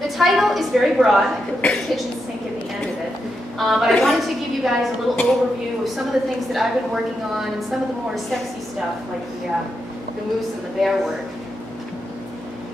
The title is very broad. I could put kitchen sink at the end of it. Uh, but I wanted to give you guys a little overview of some of the things that I've been working on and some of the more sexy stuff like the, uh, the moose and the bear work.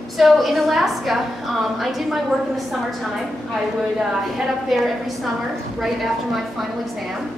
So in Alaska, um, I did my work in the summertime. I would uh, head up there every summer right after my final exam.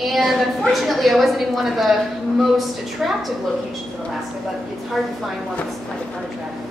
And unfortunately, I wasn't in one of the most attractive locations in Alaska, but it's hard to find one that's kind of unattractive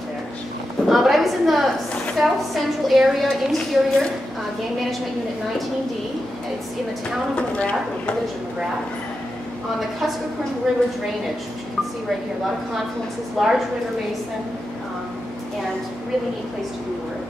but I was in the south central area, interior, uh, Game Management Unit 19D. It's in the town of McGrath, or village of McGrath, on the Kuskokwim River drainage, which you can see right here. A lot of confluences, large river basin, um, and really neat place to do work.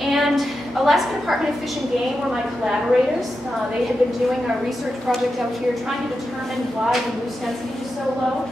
And Alaska Department of Fish and Game were my collaborators. Uh, they had been doing a research project out here trying to determine why the moose density is so low.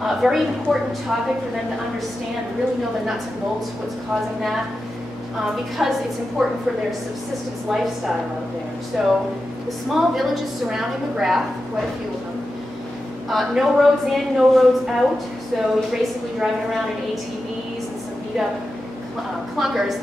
Uh, very important topic for them to understand, really know the nuts and bolts of what's causing that, uh, because it's important for their subsistence lifestyle out there. So the small villages surrounding McGrath, quite a few of them, uh, no roads in, no roads out, so you're basically driving around in ATVs and some beat up uh, clunkers.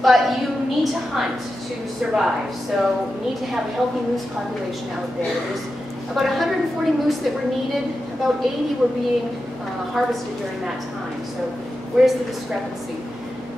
But you need to hunt to survive, so you need to have a healthy moose population out there. There's about 140 moose that were needed, about 80 were being uh, harvested during that time, so where's the discrepancy?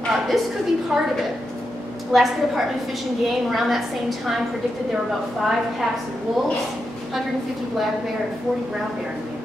Uh, this could be part of it. Alaska Department of Fish and Game around that same time predicted there were about five packs of wolves, 150 black bear, and 40 brown bear in the area.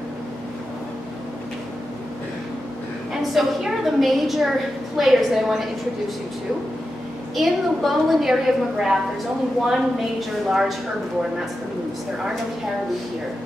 And so here are the major players that I want to introduce you to. In the lowland area of McGrath, there's only one major large herbivore, and that's the moose. There are no caribou here.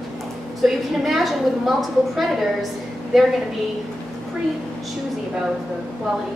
So you can imagine with multiple predators, they're going to be pretty choosy about the quality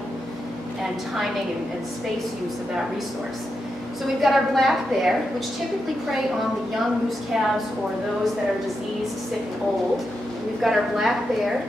and timing and, and, space use of that resource. So we've got our black bear, which typically prey on the young moose calves or those that are diseased, sick, and old. We've got our black bear,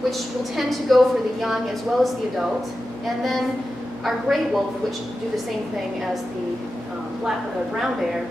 which will tend to go for the young as well as the adult. And then our gray wolf, which do the same thing as the um, black, uh, brown bear,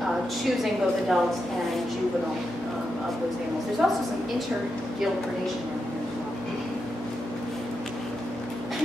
uh, choosing both adults and juvenile um, of those animals. There's also some intraguild predation.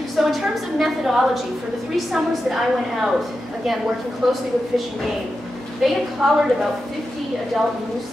So in terms of methodology, for the three summers that I went out, again, working closely with Fish and Game, they had collared about 50 adult moose,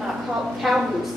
uh, cow moose,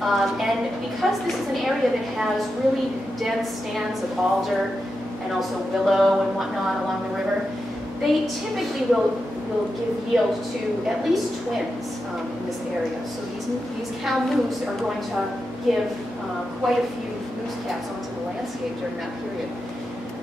um, and because this is an area that has really dense stands of alder, and also willow and whatnot along the river, they typically will, will give yield to at least twins um, in this area. So these, these cow moose are going to give uh, quite a few moose calves onto the landscape during that period.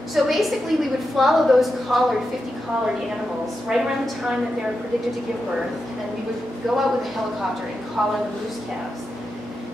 So basically we would follow those collared, 50 collared animals right around the time that they're predicted to give birth, and we would go out with a helicopter and collar the moose calves.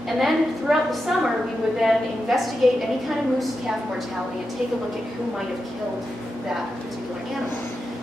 And then throughout the summer, we would then investigate any kind of moose calf mortality and take a look at who might have killed that particular animal.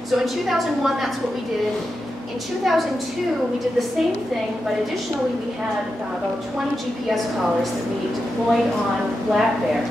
So in 2001, that's what we did. In 2002, we did the same thing, but additionally, we had about 20 GPS collars that we deployed on black bear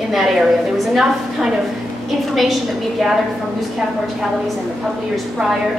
in that area. There was enough kind of information that we had gathered from moose calf mortalities in a couple years prior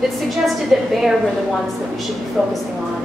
that suggested that bear were the ones that we should be focusing on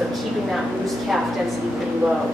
of keeping that moose calf density pretty low.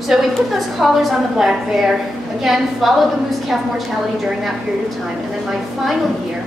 So we put those collars on the black bear, again, followed the moose calf mortality during that period of time, and then my final year,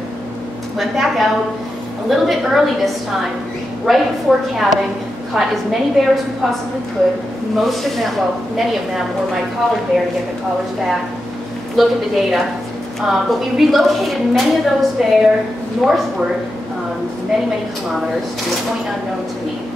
went back out a little bit early this time, right before calving, caught as many bears as we possibly could. Most of them, well, many of them were my collared bear to get the collars back, look at the data. Um, but we relocated many of those bear northward um, many, many kilometers to a point unknown to me,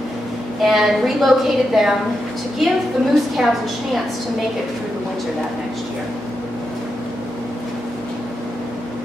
and relocated them to give the moose calves a chance to make it through the winter that next year.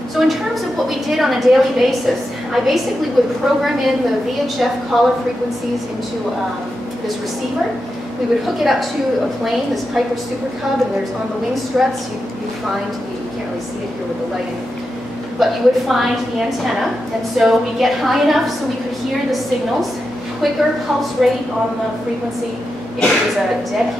So in terms of what we did on a daily basis, I basically would program in the VHF collar frequencies into um, this receiver. We would hook it up to a plane, this Piper Super Cub, and there's on the wing struts, you, you find, the, you can't really see it here with the lighting, but you would find the antenna. And so we get high enough so we could hear the signals, quicker pulse rate on the frequency if it was a dead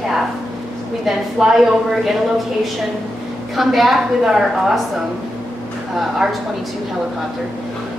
calf. We then fly over, get a location, come back with our awesome uh, R-22 helicopter,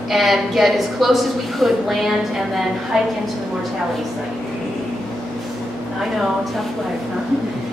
and get as close as we could, land, and then hike into the mortality site. I know, tough life, huh?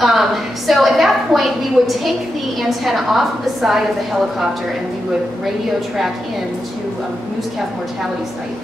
Um, so at that point, we would take the antenna off of the side of the helicopter and we would radio track in to a moose calf mortality site.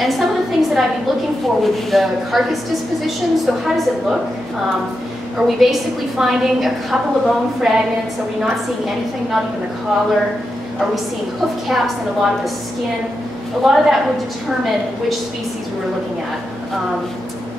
And some of the things that I'd be looking for would be the carcass disposition. So how does it look? Um, are we basically finding a couple of bone fragments? Are we not seeing anything, not even the collar? Are we seeing hoof caps and a lot of the skin? A lot of that would determine which species we were looking at um,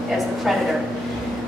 as the predator.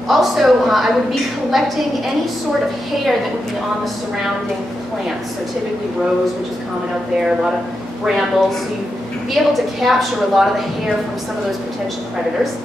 Also, uh, I would be collecting any sort of hair that would be on the surrounding plants. So typically rose, which is common out there, a lot of brambles. So be able to capture a lot of the hair from some of those potential predators.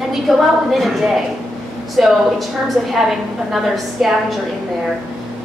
And we'd go out within a day. So in terms of having another scavenger in there,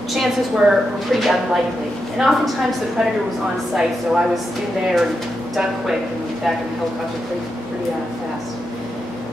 chances were, were pretty unlikely. And oftentimes the predator was on site, so I was in there and done quick and back in the helicopter pretty, pretty uh, fast.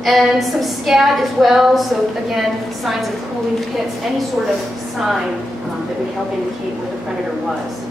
And some scat as well, so again, signs of cooling pits, any sort of sign um, that would help indicate where the predator was.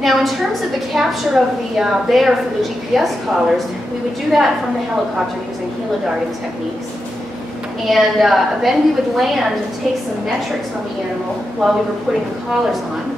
Now in terms of the capture of the uh, bear for the GPS collars, we would do that from the helicopter using helidarting techniques. And uh, then we would land and take some metrics on the animal while we were putting the collars on.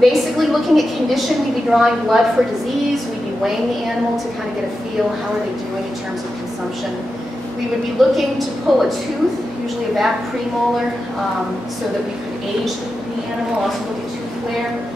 Basically looking at condition, we'd be drawing blood for disease, we'd be weighing the animal to kind of get a feel, how are they doing in terms of consumption. We would be looking to pull a tooth, usually a back premolar, um, so that we could age the, animal, also look at tooth wear.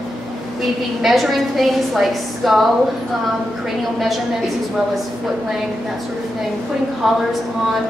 We'd be measuring things like skull, um, cranial measurements, as well as foot length, and that sort of thing, putting collars on,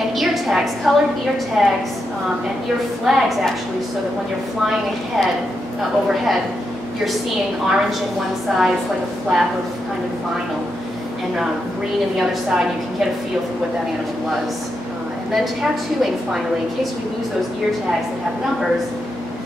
and ear tags, colored ear tags, um, and ear flags actually, so that when you're flying ahead, uh, overhead, you're seeing orange in one side, it's like a flap of kind of vinyl, and uh, green in the other side, you can get a feel for what that animal was. Uh, and then tattooing finally, in case we lose those ear tags that have numbers,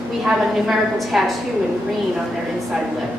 we have a numerical tattoo in green on their inside lip.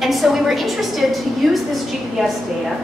And so we were interested to use this GPS data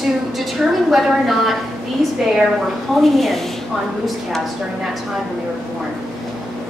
to determine whether or not these bear were honing in on moose calves during that time when they were born.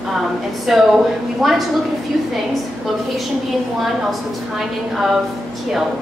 Um, and so we wanted to look at a few things, location being one, also timing of kill.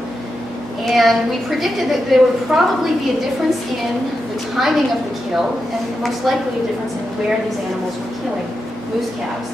And we predicted that there would probably be a difference in the timing of the kill, and most likely a difference in where these animals were killing moose calves.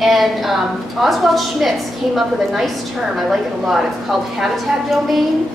And um, Oswald Schmitz came up with a nice term, I like it a lot, it's called habitat domain.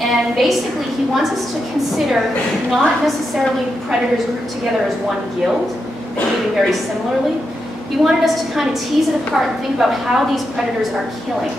And basically he wants us to consider not necessarily predators grouped together as one guild, behaving very similarly. He wanted us to kind of tease it apart and think about how these predators are killing.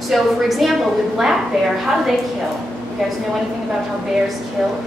So for example, with black bear, how do they kill? You guys know anything about how bears kill?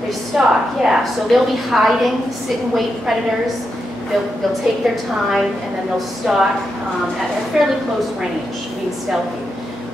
They stalk, yeah. So they'll be hiding, sit and wait predators. They'll, they'll take their time and then they'll stalk um, at a fairly close range, being stealthy.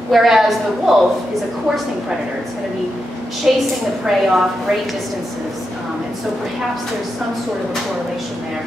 Whereas the wolf is a coursing predator. It's going to be chasing the prey off great distances. Um, and so perhaps there's some sort of a correlation there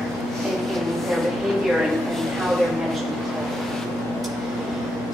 in, in their behavior and, and how they're managing.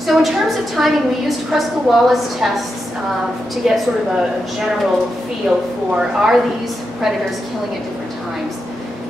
So in terms of timing, we used Kruskal-Wallis tests um, to get sort of a, a general feel for are these predators killing at different times.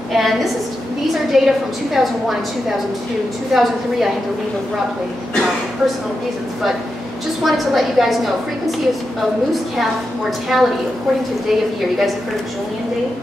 And this is these are data from 2001 and 2002. 2003 I had to leave abruptly uh, for personal reasons, but just wanted to let you guys know, frequency of, of moose calf mortality according to day of year. You guys have heard of Julian Day?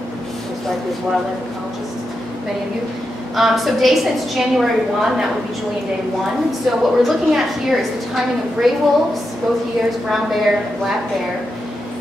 Most likely wildlife ecologists, many of you. Um, so day since January 1, that would be Julian Day 1. So what we're looking at here is the timing of gray wolves, both years, brown bear and black bear.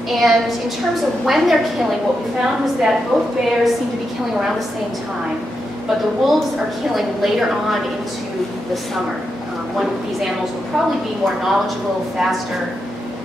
And in terms of when they're killing, what we found was that both bears seem to be killing around the same time, but the wolves are killing later on into the summer. Um, when these animals will probably be more knowledgeable, faster,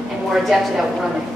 and more adept at outrunning.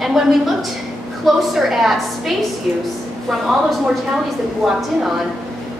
And when we looked closer at space use, from all those mortalities that we walked in on,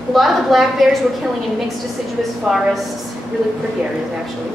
a lot of the black bears were killing in mixed deciduous forests, really pretty areas actually.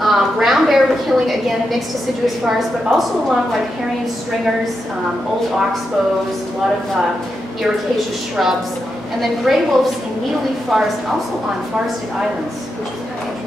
Um, brown bear were killing, again, mixed deciduous forests, but also along riparian stringers, um, old oxbows, a lot of uh, shrubs, and then gray wolves in needle leaf forests also on forested islands, which kind of interesting.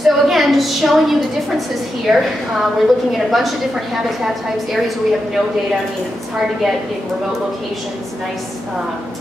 So again, just showing you the differences here. Uh, we're looking at a bunch of different habitat types, areas where we have no data. I mean, it's hard to get in remote locations, nice um,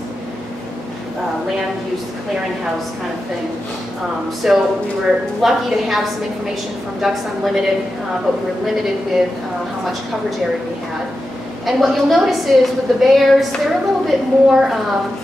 uh, land use clearinghouse kind of thing. Um, so we were lucky to have some information from Ducks Unlimited, uh, but we were limited with uh, how much coverage area we had. And what you'll notice is with the bears, they're a little bit more, um,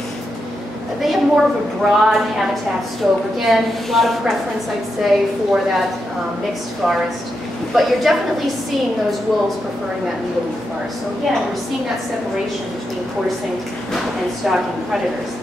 they have more of a broad habitat scope. Again, a lot of preference, I'd say, for that um, mixed forest. But you're definitely seeing those wolves preferring that needle leaf forest. So again, we're seeing that separation between coursing and stalking predators.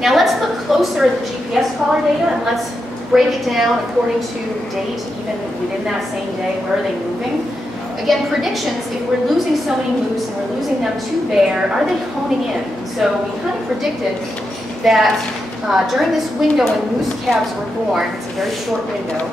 Now let's look closer at the GPS collar data and let's break it down according to date, even within that same day, where are they moving? Again, predictions, if we're losing so many moose and we're losing them to bear, are they honing in? So we kind of predicted that uh, during this window when moose calves were born, it's a very short window,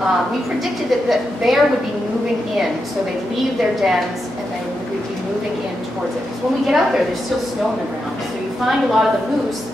uh, we predicted that the bear would be moving in. So they'd leave their dens and they would be moving in towards it. Because when we get out there, there's still snow on the ground. So you find a lot of the moose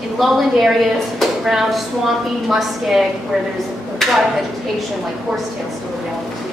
in lowland areas around swampy muskeg where there's aquatic vegetation like horsetail still available.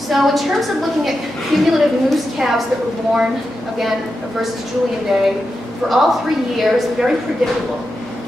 So in terms of looking at cumulative moose calves that were born, again, versus Julian Day, for all three years, very predictable.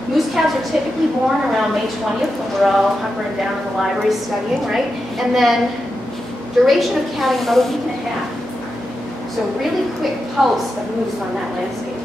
Moose calves are typically born around May 20th when we're all hunkering down in the library studying, right? And then duration of calving about a week and a half. So really quick pulse of moose on that landscape.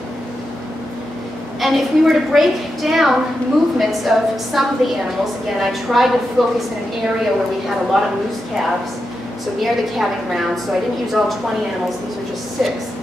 And if we were to break down movements of some of the animals, again, I tried to focus in an area where we had a lot of moose calves, so near the calving ground, so I didn't use all 20 animals, these are just six.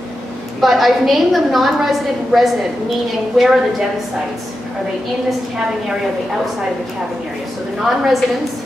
But I've named them non-resident and resident, meaning where are the den sites? Are they in this calving area, are they outside of the calving area? So the non-residents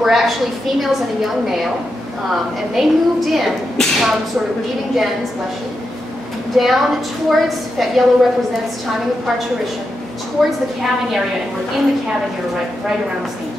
were actually females and a young male, um, and they moved in from sort of leaving dens, bless you, down towards, that yellow represents timing of parturition, towards the calving area, and we're in the calving area right, right around the same.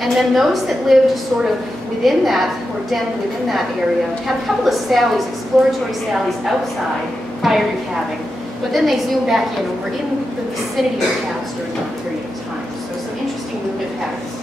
And then those that lived sort of within that, or denned within that area, had a couple of sallies, exploratory sallies outside prior to calving, but then they zoomed back in and were in the vicinity of calves during that period of time. So some interesting movement patterns,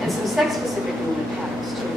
and some sex-specific movement patterns too.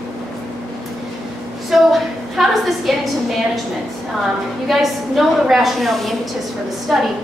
So how does this get into management? Um, you guys know the rationale, the impetus for the study,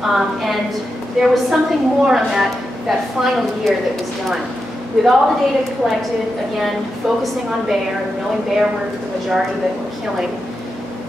um, and there was something more on that, that final year that was done. With all the data collected, again, focusing on bear, knowing bear were the majority that were killing,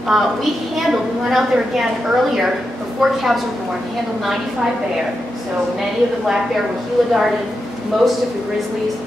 uh, we handled, we went out there again earlier, before calves were born, handled 95 bear. So many of the black bear were helidarted, most of the grizzlies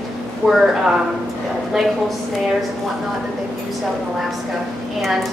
were um, leg hole snares and whatnot that they've used out in Alaska. And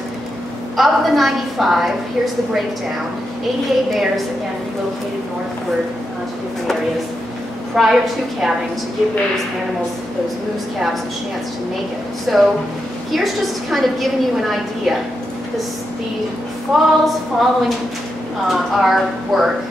of the 95, here's the breakdown. 88 bears, again, relocated northward uh, to different areas prior to calving to give those animals, those moose calves, a chance to make it. So here's just kind of giving you an idea. This, the falls following uh, our work,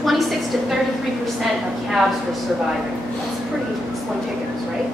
26 to 33% of calves were surviving. That's pretty slim pickings, right?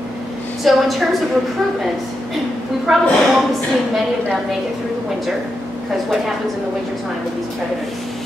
So in terms of recruitment, we probably won't be seeing many of them make it through the winter, because what happens in the wintertime with these predators?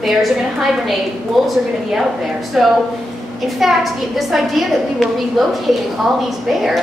Bears are going to hibernate, wolves are going to be out there. So in fact, this idea that we were relocating all these bear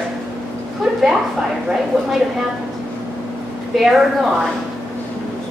could have backfired, right? What might have happened? Bear are gone,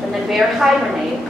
and then bear hibernate,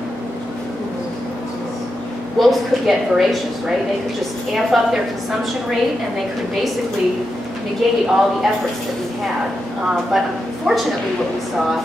wolves could get voracious, right? They could just amp up their consumption rate and they could basically negate all the efforts that we had. Uh, but unfortunately what we saw,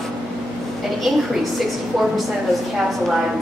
an increase, 64% of those calves alive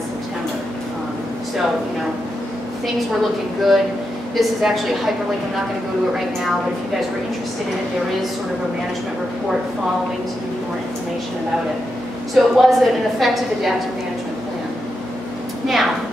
so, you know, things were looking good. This is actually a hyperlink, I'm not going to go to it right now, but if you guys were interested in it, there is sort of a management report following to give you more information about it. So it was an effective adaptive management plan. Now,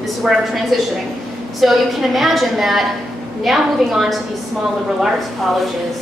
this is where I'm transitioning. So you can imagine that now moving on to these small liberal arts colleges,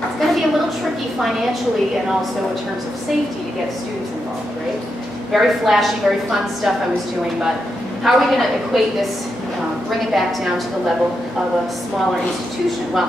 it's going to be a little tricky financially and also in terms of safety to get students involved, right? Very flashy, very fun stuff I was doing, but how are we going to equate this, uh, bring it back down to the level of a smaller institution? Well,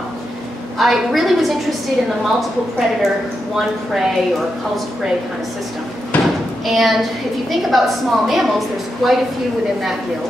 I really was interested in the multiple predator, one prey or pulsed prey kind of system. And if you think about small mammals, there's quite a few within that guild.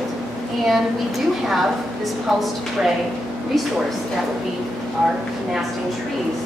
And we do have this pulsed prey resource that would be our nesting trees.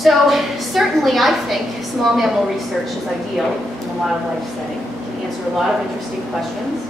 So certainly I think small mammal research is ideal a wildlife setting. It can answer a lot of interesting questions,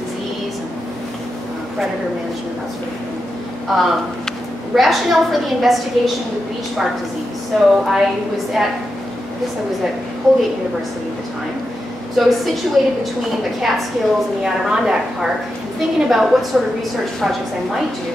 disease, and uh, predator management, that sort of thing. Um, rationale for the investigation with beech bark disease. So I was at, I guess I was at Colgate University at the time. So I was situated between the Catskills and the Adirondack Park, and thinking about what sort of research projects I might do.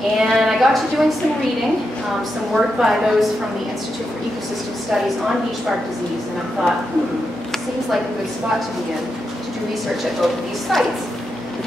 And I got to doing some reading, um, some work by those from the Institute for Ecosystem Studies on beech bark disease, and I thought, hmm, seems like a good spot to be in to do research at both of these sites.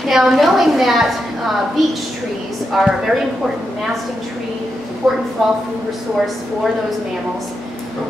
Now, knowing that uh, beech trees are a very important masting tree, important fall food resource for those mammals,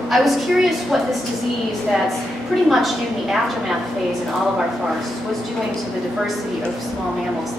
I was curious what this disease that's pretty much in the aftermath phase in all of our forests was doing to the diversity of small mammals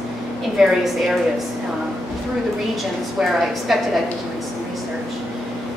in various areas um, through the regions where I expected I'd be doing some research.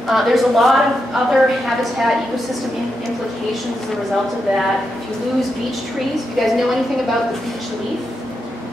Uh, there's a lot of other habitat ecosystem implications as a result of that. If you lose beech trees, you guys know anything about the beech leaf?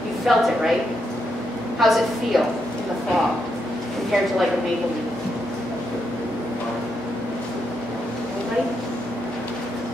You felt it, right? How's it feel in the fall compared to like a maple leaf?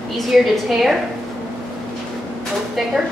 Easier to tear? A little thicker?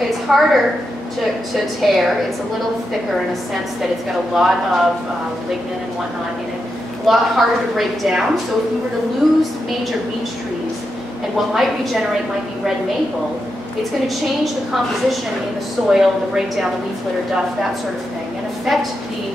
It's harder to, to tear. It's a little thicker in a sense that it's got a lot of uh, lignin and whatnot in it. A lot harder to break down. So if we were to lose major beech trees, and what might regenerate might be red maple, it's going to change the composition in the soil, the breakdown, the leaf litter, duff, that sort of thing, and affect the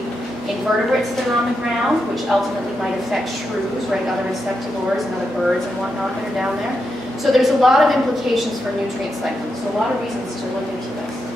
invertebrates that are on the ground, which ultimately might affect shrews, right, other insectivores and other birds and whatnot that are down there. So there's a lot of implications for nutrient cycling, so a lot of reasons to look into this.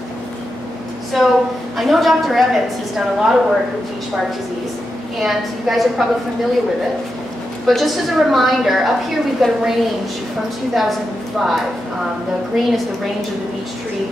So I know Dr. Evans has done a lot of work with beech bark disease, and you guys are probably familiar with it. But just as a reminder, up here we've got a range from 2005. Um, the green is the range of the beech tree.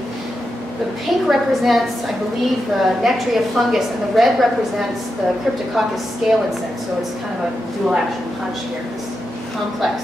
The pink represents, I believe, the Nectria fungus, and the red represents the Cryptococcus scale insect. So it's kind of a dual action punch here, this complex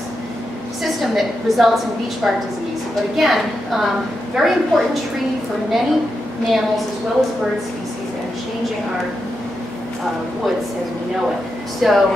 system that results in beech bark disease. But again, um, very important tree for many mammals as well as bird species and changing our uh, woods as we know it. So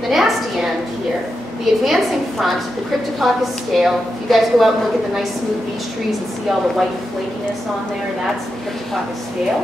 the nasty end here the advancing front, the Cryptococcus scale, if you guys go out and look at the nice smooth beech trees and see all the white flakiness on there, that's the Cryptococcus scale,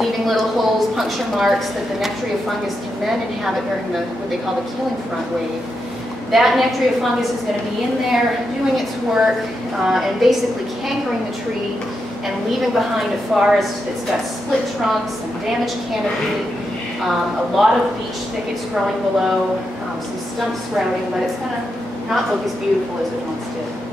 leaving little holes, puncture marks that the Nectria fungus can then inhabit during the, what they call the killing front wave. That Nectria fungus is going to be in there doing its work uh, and basically cankering the tree and leaving behind a forest that's got split trunks and damaged canopy, um, a lot of beech thickets growing below, um, some stumps sprouting, but it's going to not look as beautiful as it once did.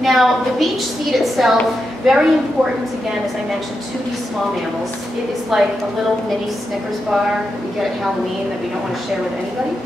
Now, the beech seed itself, very important, again, as I mentioned, to these small mammals. It is like a little mini Snickers bar that we get at Halloween that we don't want to share with anybody.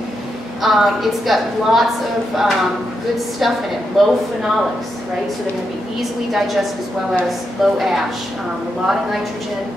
Um, it's got lots of um, good stuff in it, low phenolics, right? So they're going to be easily digested as well as low ash. Um, a lot of nitrogen,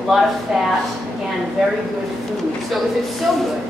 a lot of fat, again, very good food. So if it's so good,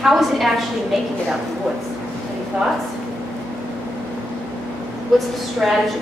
how is it actually making it out in the woods? Any thoughts? What's the strategy?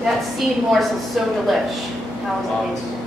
That seed morsel so delish. How is it making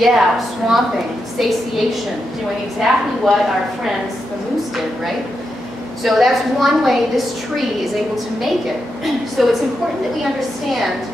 Yeah, swamping, satiation, doing exactly what our friends, the moose, did, right? So that's one way this tree is able to make it. So it's important that we understand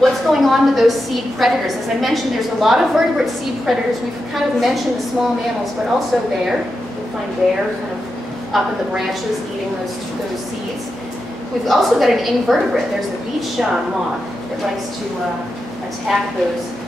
what's going on with those seed predators. As I mentioned, there's a lot of vertebrate seed predators. We've kind of mentioned the small mammals, but also bear. You'll find bear kind of up in the branches eating those, those seeds. We've also got an invertebrate. There's a beech uh, moth that likes to uh, attack those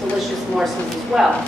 delicious morsels as well.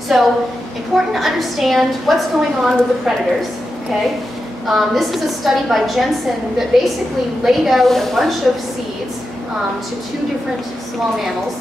So important to understand what's going on with the predators, okay? Um, this is a study by Jensen that basically laid out a bunch of seeds um, to two different small mammals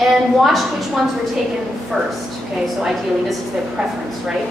and watched which ones were taken first. Okay, so ideally this is their preference, right?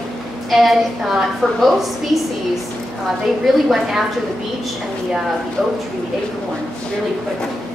And uh, for both species, uh, they really went after the beech and the, uh, the oak tree, the acorn, really quickly.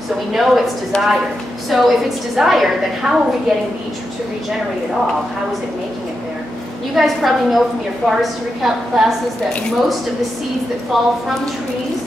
So we know it's desired. So if it's desired, then how are we getting beech to regenerate at all? How is it making it there? You guys probably know from your forestry classes that most of the seeds that fall from trees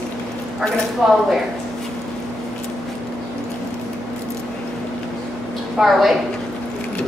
are going to fall where? Far away?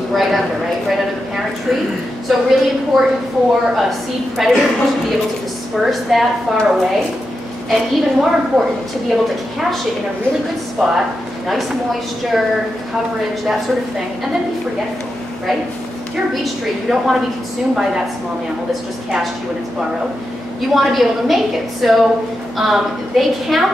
right under, right? Right under the parent tree. So really important for a seed predator to be able to disperse that far away. And even more important, to be able to cache it in a really good spot, nice moisture, coverage, that sort of thing, and then be forgetful, right? If you're a beech tree, you don't want to be consumed by that small mammal that's just cached you in its burrow. You want to be able to make it. So um, they count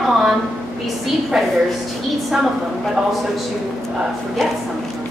on these seed predators to eat some of them, but also to uh, forget some of them.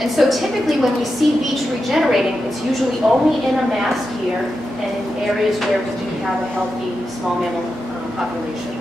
And so typically when we see beech regenerating, it's usually only in a mass here and in areas where we do have a healthy small mammal population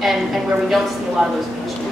and, and where we don't see a lot of those trees.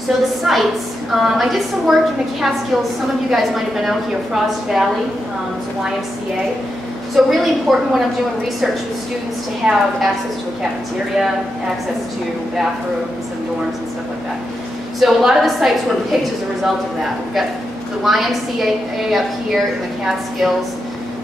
So the sites, um, I did some work in the Catskills. Some of you guys might have been out here, Frost Valley, um, it's a YMCA. So really important when I'm doing research with students to have access to a cafeteria, access to bathrooms and dorms and stuff like that. So a lot of the sites were picked as a result of that. We've got the YMCA up here in the Catskills.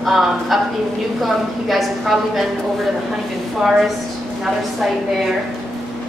Um, up in Newcomb, you guys have probably been over to the Huntington Forest, another site there.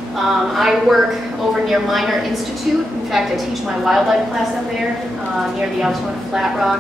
Um, I work over near Miner Institute. In fact, I teach my wildlife class up there, uh, near the Altona Flat Rock.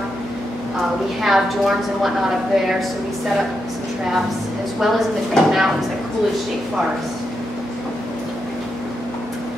Uh, we have dorms and whatnot up there, so we set up some traps, as well as in the Green Mountains at Coolidge State Forest.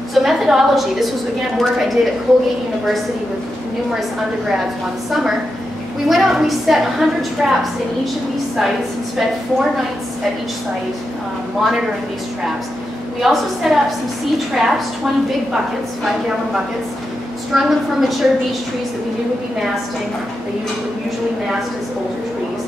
So methodology, this was again work I did at Colgate University with numerous undergrads one summer. We went out and we set 100 traps in each of these sites and spent four nights at each site um, monitoring these traps. We also set up some seed traps, 20 big buckets, five gallon buckets, strung them from mature beech trees that we knew would be masting. They usually, usually mast as older trees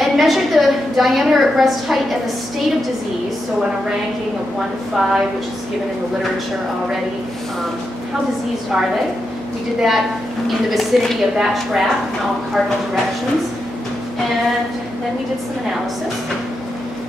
and measured the diameter at breast height and the state of disease, so on a ranking of 1 to 5, which is given in the literature already, um, how diseased are they? We did that in the vicinity of that trap, in all cardinal directions, and then we did some analysis.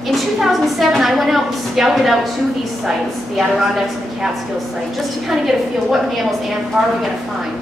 In 2007, I went out and scouted out two of these sites, the Adirondacks and the Catskill site, just to kind of get a feel what mammals and are we going to find.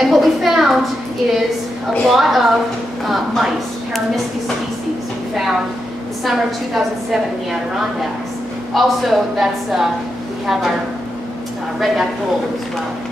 And what we found is a lot of uh, mice, Peromyscus species we found the summer of 2007 in the Adirondacks. Also, that's uh, we have our uh, redback vole as well.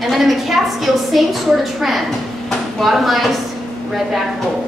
And then in the Catskills, same sort of trend. Of mice, redback vole.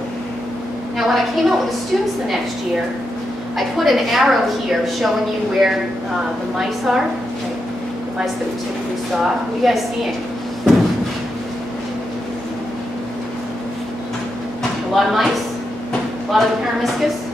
Now, when I came out with the students the next year, I put an arrow here showing you where uh, the mice are, the mice that we typically saw. What are you guys seeing? A lot of mice, a lot of Peromyscus.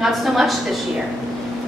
not so much this year.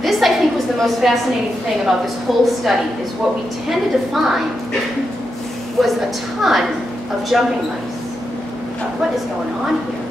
This, I think, was the most fascinating thing about this whole study, is what we tended to find was a ton of jumping mice. Uh, what is going on here?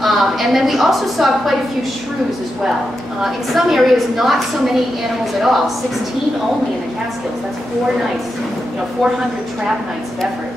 Um, and then we also saw quite a few shrews as well. Uh, in some areas, not so many animals at all, 16 only in the Catskills. That's four nights, you know, 400 trap nights of effort.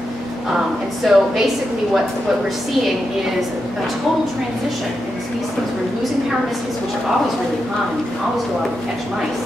Um, and so basically what, what we're seeing is a, total transition in species. We're losing Peromyscus, which are always really common. You can always go out and catch mice.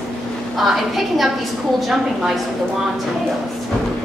Uh, and picking up these cool jumping mice with the long tails.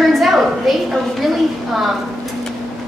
Turns out they are really, um,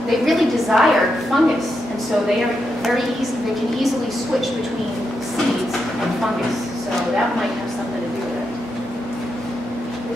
they really desire fungus. And so they are very easy, they can easily switch between seeds and fungus. So that might have something to do with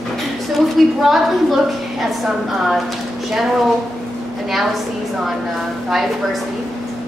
it. So if we broadly look at some uh, general analyses on uh, biodiversity,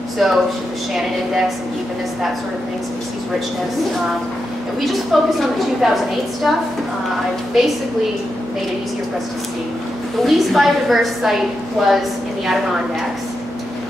so the Shannon Index and evenness, that sort of thing, species richness. Um, if we just focus on the 2008 stuff, uh, I've basically made it easier for us to see. The least biodiverse site was in the Adirondacks.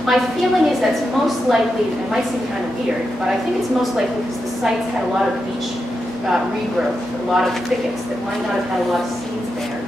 My feeling is that's most likely, it might seem kind of weird, but I think it's most likely because the sites had a lot of beech uh, regrowth, a lot of thickets that might not have had a lot of seeds there.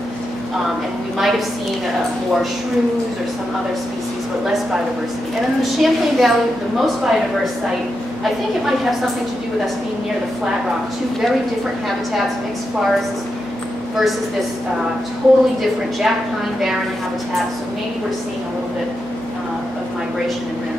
Um, and we might have seen uh, more shrews or some other species, but less biodiversity. And in the Champlain Valley, the most biodiverse site, I think it might have something to do with us being near the flat rock, two very different habitats, mixed forests, versus this uh, totally different jack pine barren habitat. So maybe we're seeing a little bit uh, of migration in there.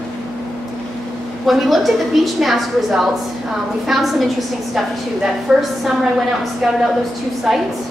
When we looked at the beech mast results, um, we found some interesting stuff too. That first summer I went out and scouted out those two sites,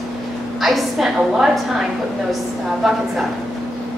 I spent a lot of time putting those uh, buckets up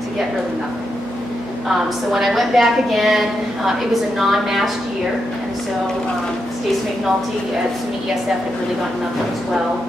to get really nothing. Um, so when I went back again, uh, it was a non-mast year, and so um, Stacy McNulty at SUNY ESF had really gotten nothing as well.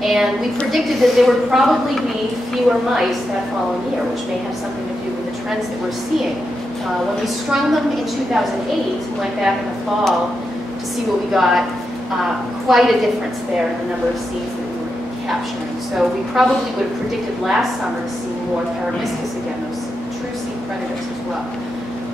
And we predicted that there would probably be fewer mice that following year, which may have something to do with the trends that we're seeing. Uh, when we strung them in 2008, we went back in the fall to see what we got, uh, quite a difference there in the number of seeds that we were capturing. So we probably would have predicted last summer to see more Peromyscus again, those true seed predators as well.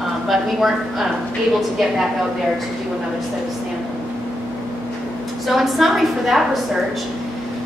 Um, but we weren't um, able to get back out there to do another set of sampling. So in summary for that research,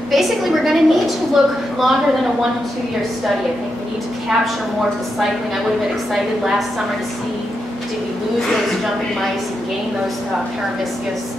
basically we're going to need to look longer than a one to two year study. I think we need to capture more of the cycling. I would have been excited last summer to see did we lose those jumping mice and gain those uh, Peromyscus.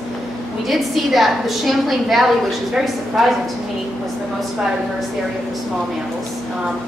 We did see that the Champlain Valley, which is very surprising to me, was the most biodiverse area for small mammals. Um,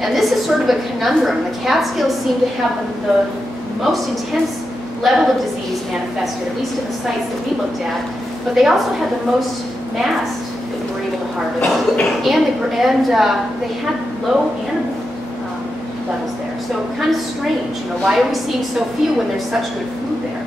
and this is sort of a conundrum. The Catskills seem to have the, most intense level of disease manifested, at least in the sites that we looked at, but they also had the most mast harvest, and, the, and uh, they had low animal um, levels there. So kind of strange, you know, why are we seeing so few when there's such good food there?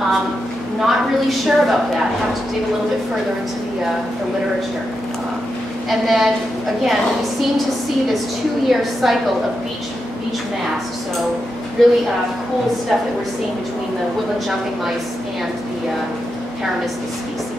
Um, not really sure about that. Have to dig a little bit further into the, uh, the literature. Uh, and then, again, we seem to see this two-year cycle of beech beech mast. So really uh, cool stuff that we're seeing between the woodland jumping mice and the uh, Peromyscus species.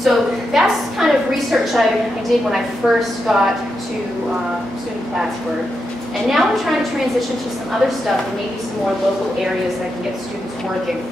So that's kind of research I, I did when I first got to uh, SUNY Plattsburgh. And now I'm trying to transition to some other stuff and maybe some more local areas that can get students working.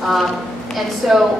Um, and so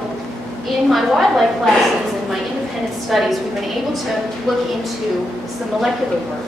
in my wildlife classes and my independent studies, we've been able to look into some molecular work.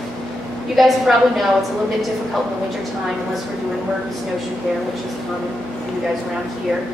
You guys probably know it's a little bit difficult in the wintertime unless we're doing murky snowshoe hare, which is common for you guys around here,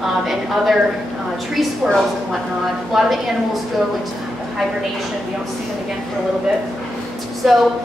um, and other uh, tree squirrels and whatnot. A lot of the animals go into hibernation. We don't see them again for a little bit. So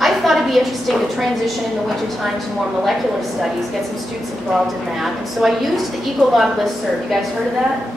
I thought it'd be interesting to transition in the wintertime to more molecular studies, get some students involved in that. And so I used the Ecolog listserv. You guys heard of that?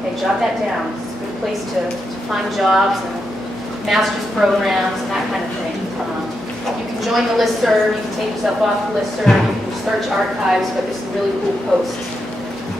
Okay, jot that down. It's a good place to, to find jobs and master's programs and that kind of thing. Um, you can join the listserv, you can take yourself off the listserv, you can search archives, but there's some really cool posts.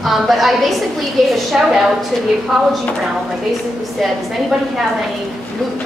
Um, but I basically gave a shout out to the ecology realm. I basically said, does anybody have any, moose,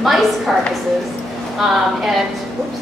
mice carcasses, um, and whoops,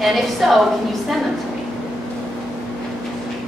and if so, can you send them to me?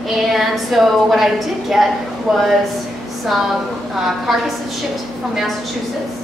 And so what I did get was some uh, carcasses shipped from Massachusetts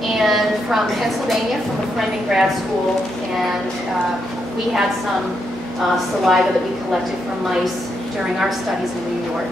and from Pennsylvania from a friend in grad school, and uh, we had some uh, saliva that we collected from mice during our studies in New York.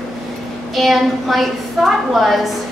And my thought was,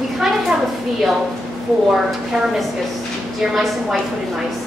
we kind of have a feel for Peromyscus, deer mice and white-footed mice,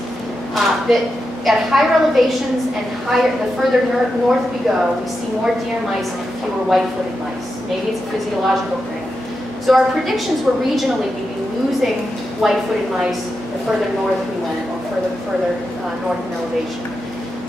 uh, that at higher elevations and higher, the further north we go, we see more deer mice and fewer white-footed mice. Maybe it's a physiological thing. So our predictions were regionally we'd be losing white-footed mice the further north we went, or further further uh, north in elevation.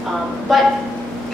Um, but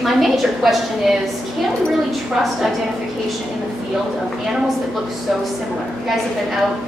my major question is, can we really trust identification in the field of animals that look so similar? You guys have been out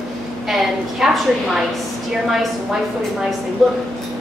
and captured mice, deer mice white-footed mice, they look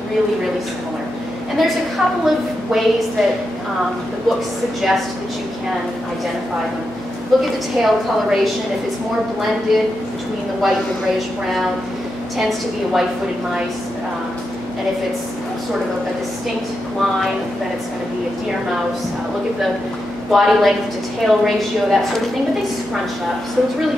really, really similar. And there's a couple of ways that um, the books suggest that you can identify them. Look at the tail coloration. If it's more blended between the white and the grayish-brown, tends to be a white-footed mice. Um, and if it's sort of a, a, distinct line, that it's going to be a deer mouse. Uh, look at the body length to tail ratio, that sort of thing, but they scrunch up. So it's really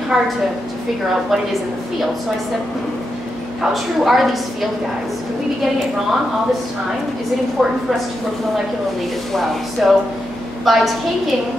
hard to, to figure out what it is in the field. So I said, hmm, how true are these field guides? Could we be getting it wrong all this time? Is it important for us to look molecularly as well? So by taking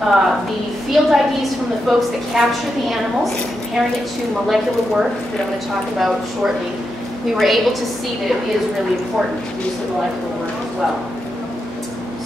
uh, the field IDs from the folks that capture the animals comparing it to molecular work that I'm going to talk about shortly, we were able to see that it is really important to do some molecular work as well.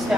So,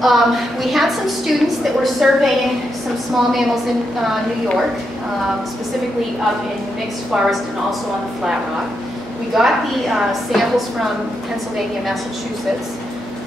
um, we had some students that were surveying some small mammals in uh, New York, um, specifically up in mixed forest and also on the flat rock. We got the uh, samples from Pennsylvania, Massachusetts,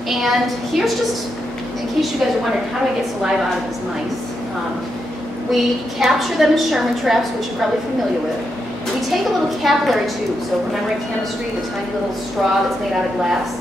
and here's just, in case you guys are wondering, how do I get saliva out of these mice? Um, we capture them in Sherman traps, which you're probably familiar with. We take a little capillary tube, so remembering chemistry, the tiny little straw that's made out of glass.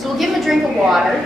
So we'll give them a drink of water,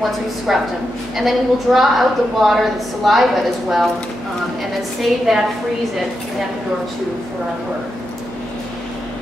once we've scrubbed them. And then we will draw out the water, the saliva as well, um, and then save that, freeze it, in Eppendorf tube for our work.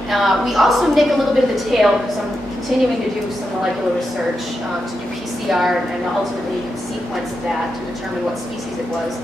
Uh, we also nick a little bit of the tail because I'm continuing to do some molecular research um, to do PCR and ultimately sequence that to determine what species it was.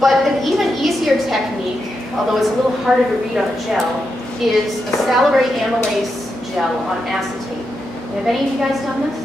But an even easier technique, although it's a little harder to read on a gel, is a salivary amylase gel on acetate. Have any of you guys done this?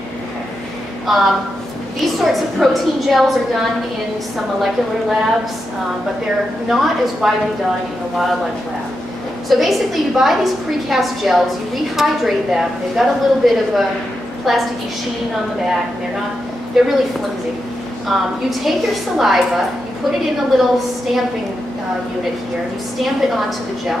No? Um, these sorts of protein gels are done in some molecular labs, um, but they're not as widely done in the wildlife lab. So basically, you buy these precast gels, you rehydrate them. They've got a little bit of a plasticky sheen on the back, and they're not, they're really flimsy. Um, you take your saliva, you put it in a little stamping uh, unit here, you stamp it onto the gel.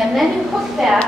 And then you hook that,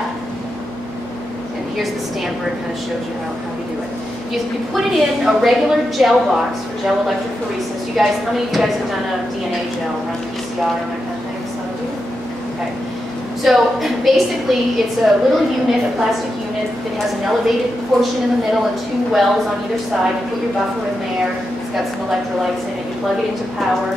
and here's the stamper, it kind of shows you how, how we do it. You, you put it in a regular gel box for gel electrophoresis. You guys, how many of you guys have done a DNA gel, run PCR and that kind of thing? Some of you? Okay. So basically, it's a little unit, a plastic unit that has an elevated portion in the middle and two wells on either side. You put your buffer in there. Got some electrolytes in it. You plug it into power.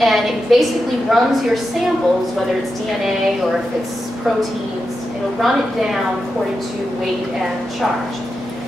And it basically runs your samples, whether it's DNA or if it's proteins, it'll run it down according to weight and charge.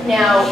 Now,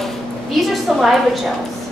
these are saliva gels.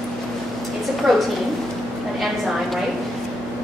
It's a protein, an enzyme, right?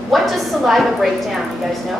What does saliva break down? You guys know?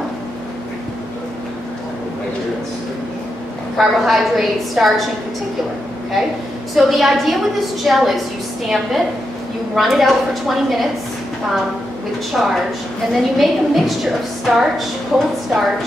Carbohydrates, starch in particular, okay? So the idea with this gel is you stamp it, you run it out for 20 minutes um, with charge, and then you make a mixture of starch, cold starch,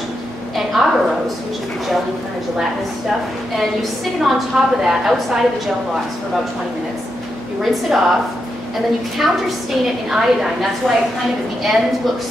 and agarose, which is the jelly kind of gelatinous stuff, and you sit it on top of that outside of the gel box for about 20 minutes. You rinse it off, and then you counter stain it in iodine. That's why it kind of at the end looks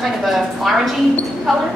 kind of a orangey color.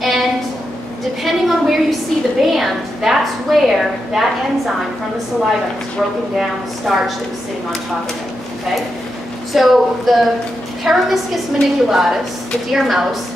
And depending on where you see the band, that's where that enzyme from the saliva has broken down the starch that was sitting on top of it, okay? So the Peromyscus maniculatus, the deer mouse,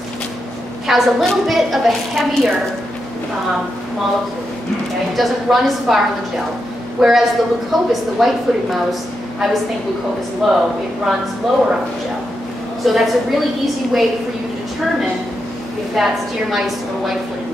has a little bit of a heavier um, molecule, okay? It doesn't run as far in the gel. Whereas the leucopus, the white-footed mouse, I always think leucopus low, it runs lower on the gel. So that's a really easy way for you to determine if that's deer mice or white-footed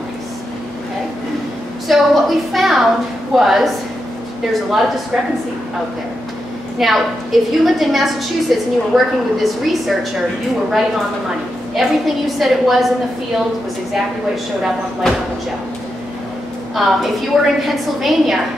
okay? So what we found was there's a lot of discrepancy out there. Now, if you lived in Massachusetts and you were working with this researcher, you were right on the money. Everything you said it was in the field was exactly what it showed up on, on the gel. Um, if you were in Pennsylvania,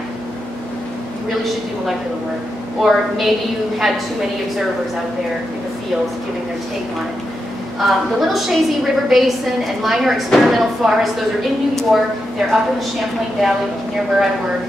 you really should do molecular work. Or maybe you had too many observers out there in the field giving their take on it. Um, the Little Chazy River Basin and Miner Experimental Forest, those are in New York. They're up in the Champlain Valley near where I work.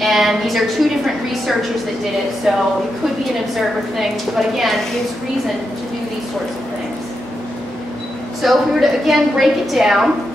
And these are two different researchers that did it, so it could be an observer thing, but again, it gives reason to do these sorts of things. So if we were to, again, break it down,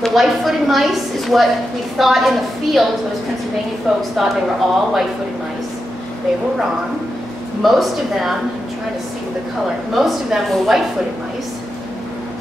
the white-footed mice is what we thought in the field, those Pennsylvania folks thought they were all white-footed mice. They were wrong. Most of them, trying to see the color, most of them were white-footed mice.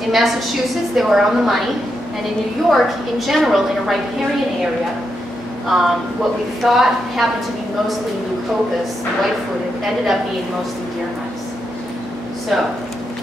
In Massachusetts, they were on the money, and in New York, in general, in a riparian area, um, what we thought happened to be mostly leucopus, white-footed, ended up being mostly deer mice. So,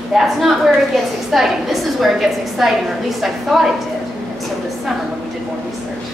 that's not where it gets exciting. This is where it gets exciting, or at least I thought it did until this summer when we did more research.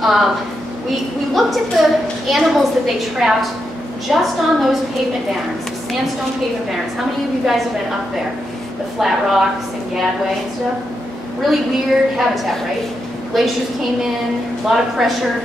Um, we, we looked at the animals that they trapped just on those pavement the sandstone pavement barrens. How many of you guys have been up there? The flat rocks and Gadway and stuff? Really weird habitat, right? Glaciers came in, a lot of pressure,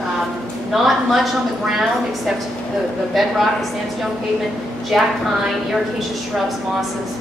um, not much on the ground except the, the bedrock, the sandstone pavement, jack pine, ericaceous shrubs, mosses,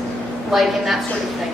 lichen, that sort of thing.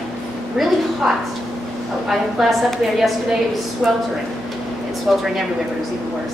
Really hot. Oh, I had class up there yesterday, it was sweltering. It's sweltering everywhere, but it was even worse.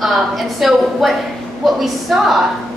Um, and so what, what we saw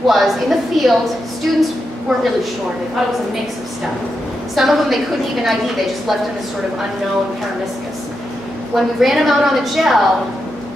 was in the field, students weren't really sure. They thought it was a mix of stuff. Some of them they couldn't even ID, they just left in this sort of unknown Peromyscus. When we ran them out on the gel,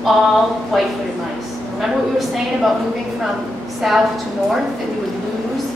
all white-footed mice. Remember what we were saying about moving from south to north, that we would lose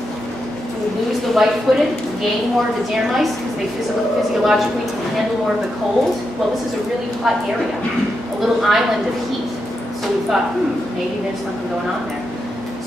we lose the white-footed, gain more of the deer mice because they physiologically can handle more of the cold. Well, this is a really hot area, a little island of heat. So we thought, hmm, maybe there's something going on there.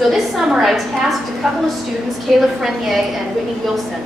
So this summer, I tasked a couple of students, Kayla Frenier and Whitney Wilson,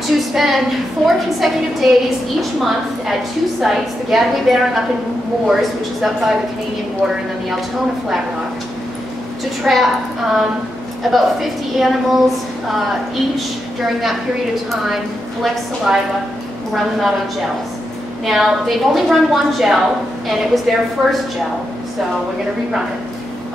to spend four consecutive days each month at two sites, the Gadway Barren up in Mooers, which is up by the Canadian border, and then the Altona Flat Rock, to trap um, about 50 animals uh, each during that period of time, collect saliva, run them out on gels. Now, they've only run one gel, and it was their first gel, so we're going to rerun it.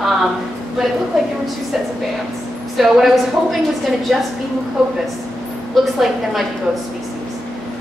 Um, but it looked like there were two sets of bands. So what I was hoping was going to just be Leucopus, looks like there might be both species.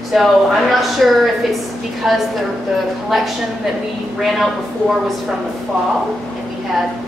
So I'm not sure if it's because the, the collection that we ran out before was from the fall, and we had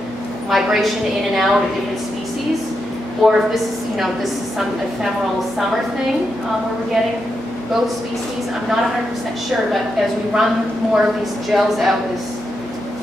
migration in and out of different species, or if this is, you know, this is some ephemeral summer thing um, where we're getting both species. I'm not 100% sure, but as we run more of these gels out this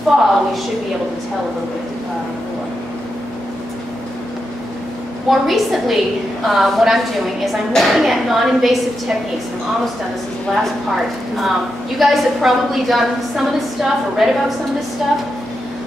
fall, we should be able to tell a little bit more. More recently, uh, what I'm doing is I'm looking at non-invasive techniques. I'm almost done. This is the last part. Um, you guys have probably done some of this stuff or read about some of this stuff,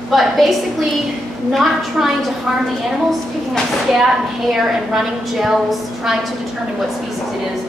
but basically not trying to harm the animals, picking up scat and hair and running gels, trying to determine what species it is.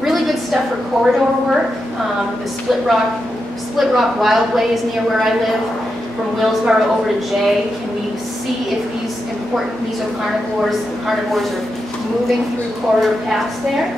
Really good stuff for corridor work. Um, the Split Rock, Split Rock Wildway is near where I live. From Willsboro over to Jay, can we see if these important mesocarnivores and carnivores are moving through corridor paths there?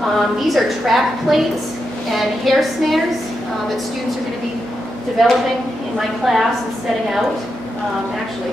Um, these are track plates and hair snares uh, that students are going to be developing in my class and setting out. Um, actually,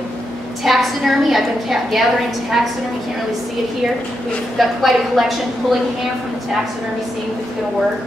taxidermy, I've been gathering taxidermy, can't really see it here. We've got quite a collection, pulling hair from the taxidermy, seeing if it's going to work.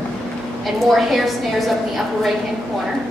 And more hair snares up in the upper right-hand corner.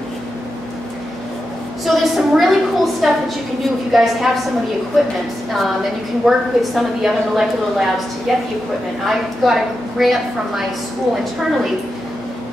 So there's some really cool stuff that you can do if you guys have some of the equipment, um, and you can work with some of the other molecular labs to get the equipment. I got a grant from my school internally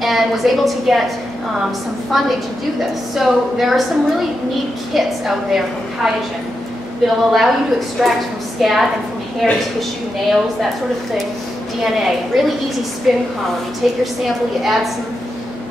and was able to get um, some funding to do this. So there are some really neat kits out there from QIAGEN that'll allow you to extract from scat and from hair tissue, nails, that sort of thing, DNA. Really easy spin column. You take your sample, you add some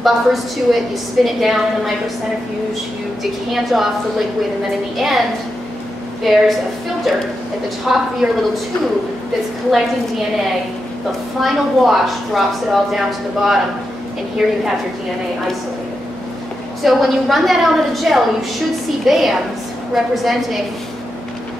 buffers to it, you spin it down in a microcentrifuge, you decant off the liquid, and then in the end, there's a filter at the top of your little tube that's collecting DNA. The final wash drops it all down to the bottom, and here you have your DNA isolated. So when you run that out of the gel, you should see bands representing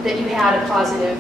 that you had a positive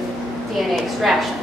DNA extraction.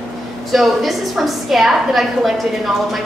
So this is from scat that I collected in all of my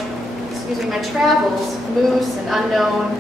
excuse me, my travels, moose, an unknown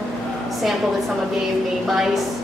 sample that someone gave me, mice,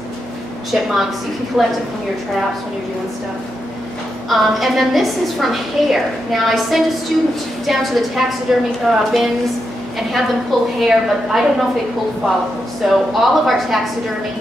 chipmunks. You can collect it from your traps when you're doing stuff. Um, and then this is from hair. Now I sent a student down to the taxidermy uh, bins and had them pull hair, but I don't know if they pulled follicles. So all of our taxidermy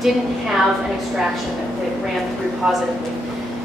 didn't have an extraction that, that ran through positively.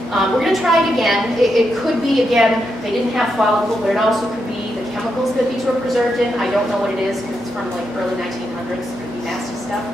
Um, we're going to try it again. It, it, could be, again, they didn't have follicle, but it also could be chemicals that these were preserved in. I don't know what it is because it's from like early 1900s. It could be nasty stuff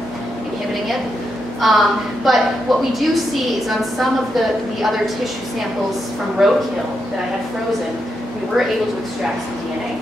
inhibiting it. Um, but what we do see is on some of the, the other tissue samples from roadkill that I had frozen, we were able to extract some DNA.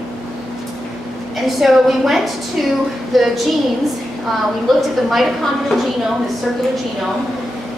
And so we went to the genes, uh, we looked at the mitochondrial genome, the circular genome,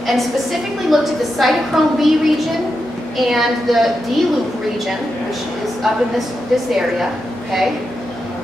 and specifically looked at the cytochrome B region and the D-loop region, which up in this, this area, okay?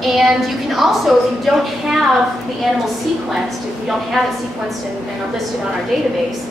And you can also, if you don't have the animal sequenced, if we don't have it sequenced and, and listed on our database,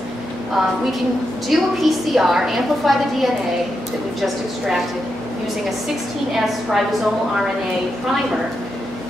um, we can do a PCR, amplify the DNA that we've just extracted using a 16S ribosomal RNA primer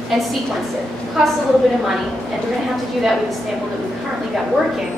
and sequence it. It costs a little bit of money, and we're going to have to do that with the sample that we've currently got working.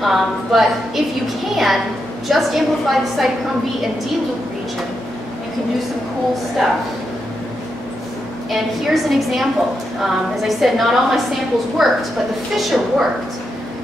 Um, but if you can, just amplify the cytochrome B and D loop region, can do some cool stuff. And here's an example. Um, as I said, not all my samples worked, but the Fisher worked.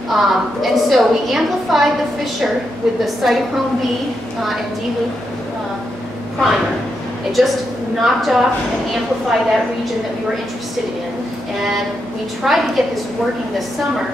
Um, and so we amplified the Fisher with the cytochrome B uh, and D loop uh, primer. It just knocked off and amplified that region that we were interested in. And we tried to get this working this summer,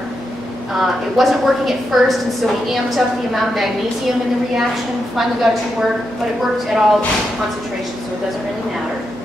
uh, it wasn't working at first, and so we amped up the amount of magnesium in the reaction, finally got it to work, but it worked at all concentrations, so it doesn't really matter.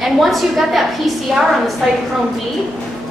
And once you've got that PCR on the cytochrome B,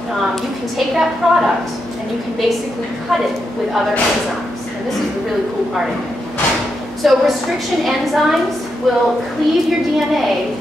um, you can take that product and you can basically cut it with other enzymes. And this is the really cool part of it. So restriction enzymes will cleave your DNA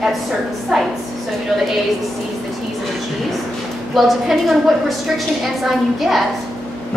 at certain sites. So you know the A's, the C's, the T's, and the G's. Well, depending on what restriction enzyme you get,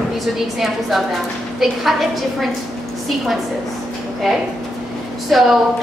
these are the examples of them, they cut at different sequences, okay? So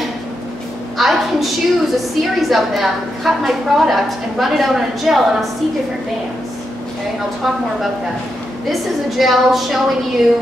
I can choose a series of them, cut my product, and run it out on a gel, and I'll see different bands, okay? And I'll talk more about that. This is a gel showing you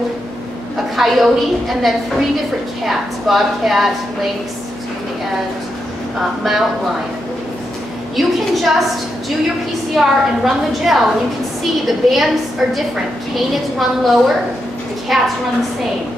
a coyote and then three different cats, bobcat, lynx, and uh, mountain lion. You can just do your PCR and run the gel, and you can see the bands are different. Canids run lower, the cats run the same.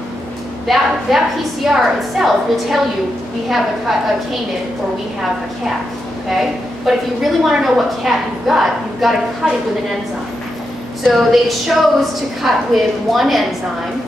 That, that PCR itself will tell you we have a, a canid or we have a cat, okay? But if you really want to know what cat you've got, you've got to cut it with an enzyme. So they chose to cut with one enzyme,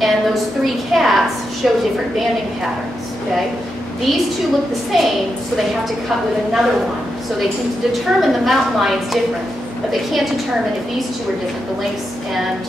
and those three cats show different banding patterns, okay? These two look the same, so they have to cut with another one. So they can determine the mountain lion's different, but they can't determine if these two are different, the lynx and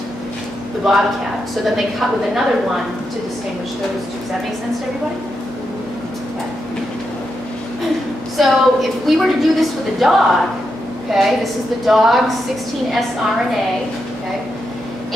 the bobcat. So then they cut with another one to distinguish those two. Does that make sense to everybody? Okay. So if we were to do this with a dog, okay, this is the dog 16S RNA, okay,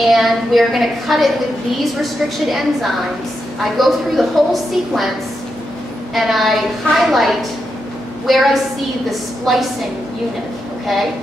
and we're going to cut it with these restriction enzymes. I go through the whole sequence and I highlight where I see the splicing unit, okay?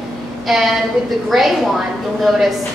And with the gray one, you'll notice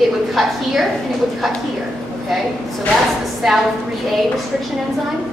it would cut here and it would cut here, okay? So that's the Sau3A restriction enzyme.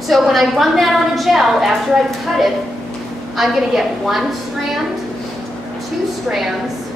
So when I run that on a gel, after I've cut it, I'm going to get one strand, two strands,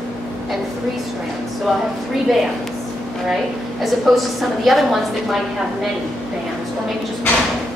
and three strands. So I'll have three bands, all right? As opposed to some of the other ones that might have many bands, or maybe just one.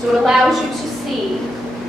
So it allows you to see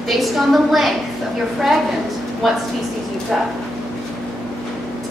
based on the length of your fragment, what species you've got.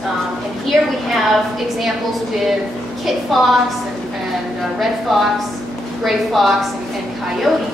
Um, and here we have examples with kit fox and, and uh, red fox, gray fox, and, and, coyote.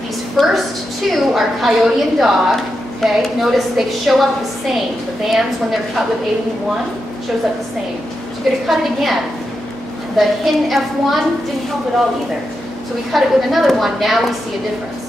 These first two are coyote and dog. Okay, notice they show up the same. The bands, when they're cut with AE1, shows up the same. So you're going to cut it again. The HIN F1 didn't help at all either. So we cut it with another one. Now we see a difference.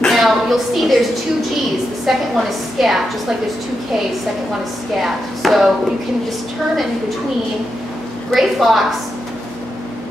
Now, you'll see there's two G's. The second one is scat, just like there's two K's, second one is scat. So you can determine between gray fox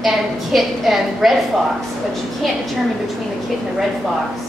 and kit and red fox, but you can't determine between the kit and the red fox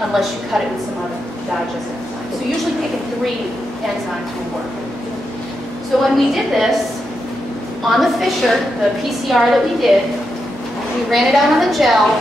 unless you cut it with some other digest enzyme. So usually picking three enzymes will work. So when we did this, on the Fisher, the PCR that we did, we ran it out on the gel,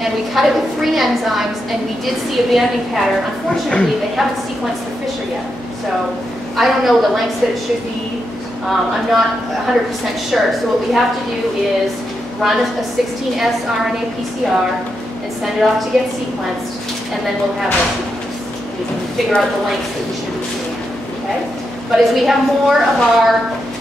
and we cut it with three enzymes, and we did see a banding pattern. Unfortunately, they haven't sequenced the Fisher yet, so I don't know the lengths that it should be. Um, I'm not 100% sure. So what we have to do is run a, a 16S RNA PCR and send it off to get sequenced, and then we'll have a. We can figure out the lengths that we should be seeing. Okay? But as we have more of our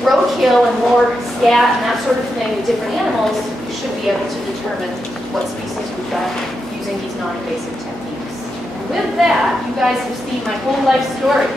roadkill and more scat and that sort of thing with different animals, we should be able to determine what species we've got using these non-invasive techniques. with that, you guys have seen my whole life story.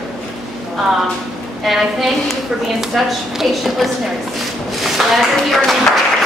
Um, and I thank you for being such patient listeners. Glad to hear you.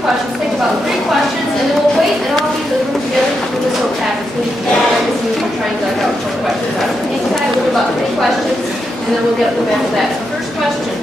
questions, take about three questions, and then we'll wait and be in the room together with this whole package. We can, as we are trying to duck out questions. Hang tight, we'll do about three questions, and then we'll get the back to that. So first question.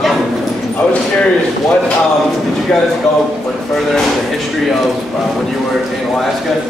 Yeah. I was curious, what um, did you guys go like further into the history of uh, when you were in Alaska?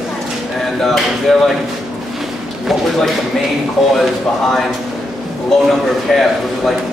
And uh, was there like, what was like the main cause behind the low number of calves? Was it like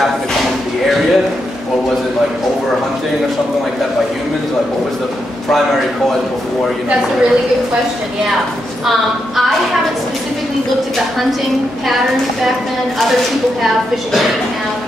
happened to come into the area? Or was it like over hunting or something like that by humans? Like what was the primary cause before, you know? That's a really good question, yeah. Um, I haven't specifically looked at the hunting patterns back then. Other people have, Fish and Game have.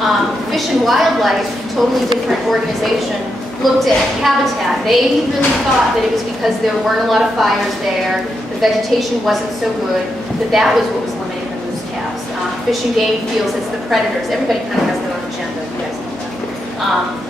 Um, Fish and Wildlife, totally different organization, looked at habitat. They really thought that it was because there weren't a lot of fires there, the vegetation wasn't so good, that that was what was limiting the moose calves. Um, Fish and Game feels it's the predators. Everybody kind of has their own agenda, you guys know. Um,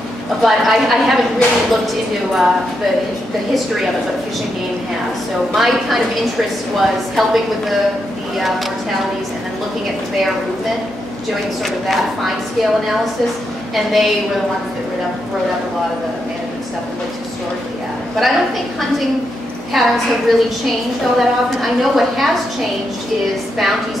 But I, I haven't really looked into uh, the, the history of it, but Fish and Game has. So my kind of interest was helping with the, the uh, mortalities and then looking at the bear movement, doing sort of that fine scale analysis. And they were the ones that wrote up, wrote up a lot of the management stuff and looked historically at it. But I don't think hunting patterns have really changed all that often. I know what has changed is bounties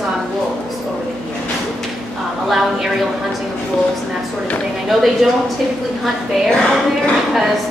on wolves over the years, um, allowing aerial hunting of wolves and that sort of thing. I know they don't typically hunt bear over there because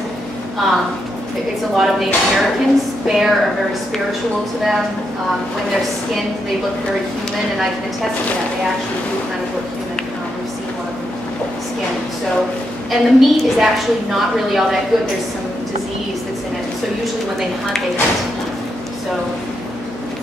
um, it's a lot of Native Americans. Bear are very spiritual to them. Um, When they're skinned, they look very human, and I can attest to that. They actually do kind of look human. Um, We've seen one of them skinned. So, and the meat is actually not really all that good. There's some disease that's in it. So usually when they hunt, they hunt to eat. So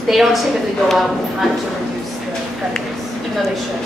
they don't typically go out and hunt to reduce the predators, even though they should.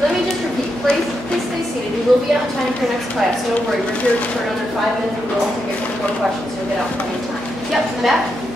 Let me just repeat, please, please stay seated. You will be out in time for your next class. So Don't worry, we're here for another five minutes. We will also get more questions. You'll get out plenty of time. Yep, in the back.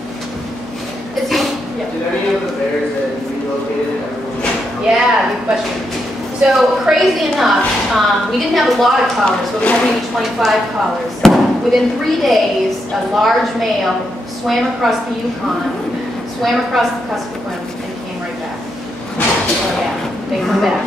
It's you. Yep. Did any of the bears that you relocated ever go back? Yeah, good question. So crazy enough, um, we didn't have a lot of callers, but we had maybe 25 callers. Within three days, a large male swam across the Yukon, swam across the Kuskokwim, and came right back. So yeah, they come back.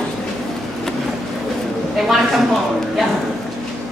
They want to come home, yeah.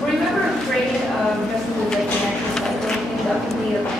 Were you ever afraid of just the lake natural cycle things up in the, the,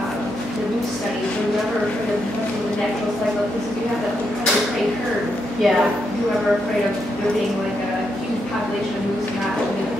um, the moose studies? Were you ever afraid of messing the natural cycle? Because you have that whole kind of great herd. Yeah. Were you ever afraid of there being like a huge population of moose not living in the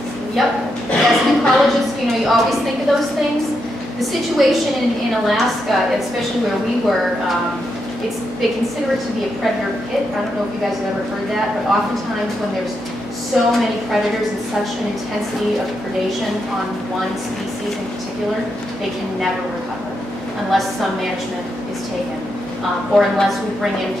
Yep, as an ecologist, you know, you always think of those things. The situation in, in Alaska, especially where we were, um, it's, they consider it to be a predator pit. I don't know if you guys have ever heard that, but oftentimes when there's so many predators and such an intensity of predation on one species in particular, they can never recover unless some management is taken. Um, or unless we bring in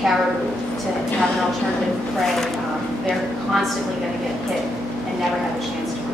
caribou to have an alternative prey. Um, they're constantly gonna get hit and never have a chance to.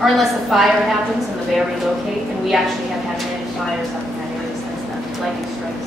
Or unless a fire happens and the bear relocate, and we actually have had many fires up in that area since then, lightning strikes.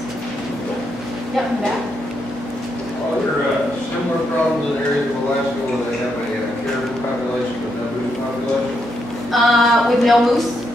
Yep, and back. Are there uh, similar problems in areas of Alaska where they have a uh, caribou population but no moose population? Uh, with no moose,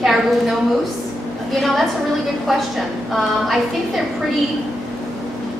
caribou with no moose? You know, that's a really good question. Um, I think they're pretty,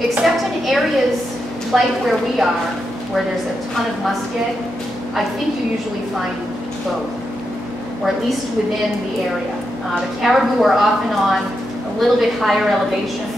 except in areas like where we are, where there's a ton of muskeg, I think you usually find both, or at least within the area. Uh, the caribou are often on a little bit higher elevation,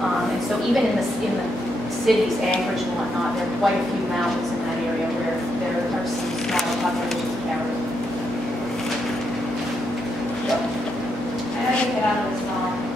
um, and so even in the, in the cities, Anchorage and whatnot, there are quite a few mountains in that area where there are some smaller populations of caribou. I know you out of this that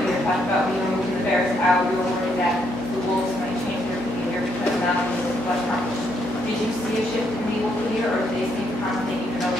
you talking about when you were the bears out, you were worried that the wolves might change their behavior because now it's a. Did you see a shift in the wolf behavior, or did they seem constant even though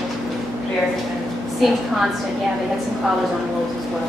the bears have been? Seemed constant, yeah, they had some collars on wolves as well.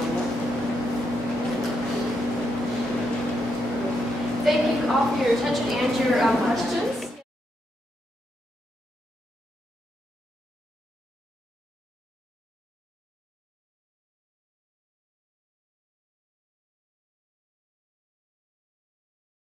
Thank you all for your attention and your um, questions.